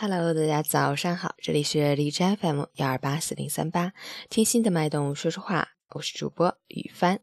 Hello，大家早上好，这里是荔枝 FM 幺二八四零三八，听心的脉动说说话，我是主播雨帆。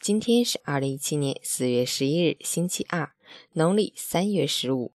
今天是二零一七年四月十一日，星期二，农历三月十五。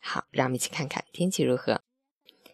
好，让我们一起看看天气如何。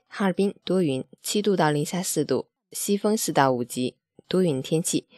哈尔滨多云，七度到零下四度，西风四到五级，多云天气。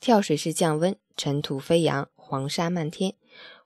跳水式降温，尘土飞扬，黄沙漫天，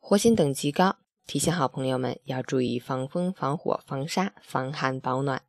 火险等级高。提醒好朋友们要注意防风、防火、防沙、防寒、保暖。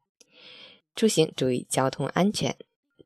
出行注意交通安全。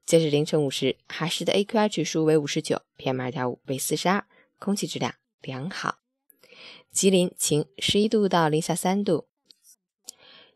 截止凌晨五时，哈市的 AQI 指数为五十九，PM 二点五为四十二，空气质量良好。吉林晴，十一度到零下三度，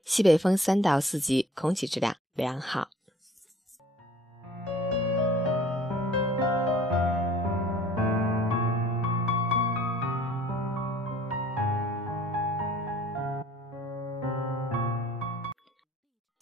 西北风三到四级，空气质量良好。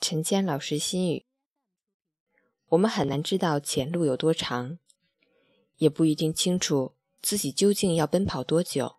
陈坚老师心语：我们很难知道前路有多长，也不一定清楚自己究竟要奔跑多久。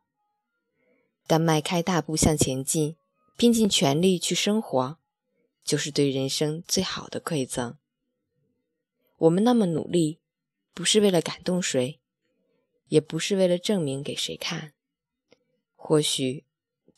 但迈开大步向前进，拼尽全力去生活，就是对人生最好的馈赠。我们那么努力，不是为了感动谁，也不是为了证明给谁看，或许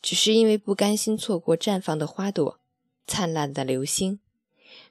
只是因为不甘心错过绽放的花朵。灿烂的流星，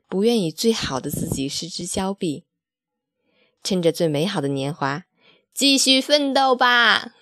不愿与最好的自己失之交臂。趁着最美好的年华，继续奋斗吧！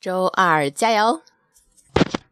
周二加油！